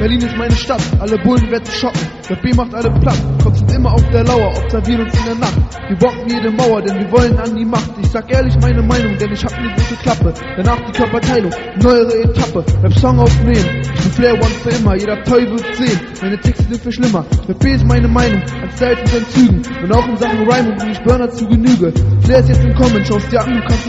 Berlin ist meine Stadt, alle Bullen werden schocken. Der B macht alle platt, sind immer auf der Lauer, observieren uns in der Nacht. Wir bocken jede Mauer, denn wir wollen an die Macht. Ich sag ehrlich meine Meinung, denn ich hab ne gute Klappe. Danach die Körperteilung, neuere Etappe. Beim Song aufnehmen, ich bin Flair One für immer, jeder Teufel wird sehen. Meine Texte sind viel schlimmer. Der B ist meine Meinung, als Style in Zügen. Und auch in Sachen Rhyme bin ich Burner zu Genüge. Flair ist jetzt im Kommen, schaust dir an, du kannst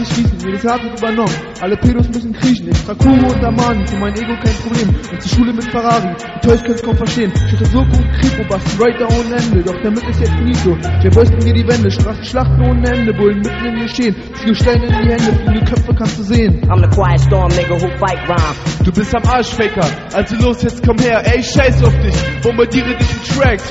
nicht schließen. Jedes Herz wird übernommen, alle Pedos müssen kriechen. Extra Kuro und Armani, für mein Ego kein Problem. Und zur Schule mit Ferrari, die Toys können's kaum verstehen. Ich hatte so gut Krieg, Basti, Writer ohne Ende. Doch damit ist jetzt finito. Der Boys bringen dir die Wände, Straßen, Schlachten ohne Ende. Bullen mitten im Geschehen, zieh Steine in die Hände, fliegende Köpfe kannst du sehen. I'm the quiet storm nigga who fight rhyme. Du bist am Arsch, Faker. Also los, jetzt komm her. Ey, scheiß auf dich. Bombardiere dich mit Tracks.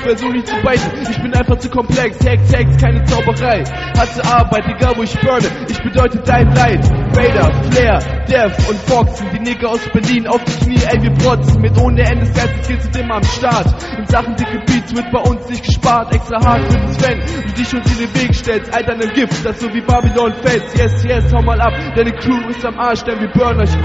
Versuch nicht zu beißen. Ich bin einfach zu komplex. Hack, Tags, keine Zauberei. Hasse Arbeit, egal wo ich burne. Ich bedeute dein Leid. Vader, Flair, Dev und Fox die Nigger aus Berlin auf die Knie. Ey, wir protzen mit ohne Ende. Das ganze Skills sind immer am Start. In Sachen dicke Beats wird bei uns nicht gespart. Extra hart für den Sven. Du dich uns in den Weg stellst. Alter, ne Gift. Das so wie Babylon fällst. Yes, yes, hau mal ab. Deine Crew ist am Arsch, denn wir burnen euch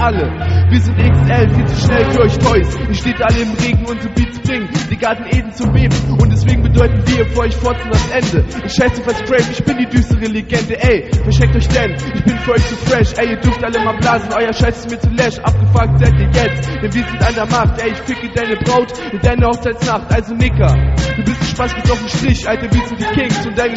alle. Wir sind XL, viel zu schnell für euch Toys. Ihr steht alle im Regen, unsere Beats bringen die Garten Eden zum Beben. Und deswegen bedeuten wir für euch Fotzen das Ende. Ich schätze was Brave, ich bin die düstere Legende. Ey, versteckt euch denn, ich bin für euch zu fresh. Ey, ihr dürft alle mal blasen, euer Scheiß ist mir zu lash. Abgefuckt seid ihr jetzt, denn wir sind an der Macht. Ey, ich ficke deine Braut in deine Hochzeitsnacht. Also Nicker, du bist ein Spaß, bist auf dem Strich. Alter, wir sind die Kings und deine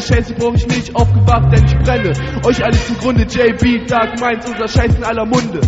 Scheiße brauch ich nicht. Aufgewacht, denn ich brenne. Euch alle zugrunde, JB, Dark Minds, unser Scheiß in aller Munde.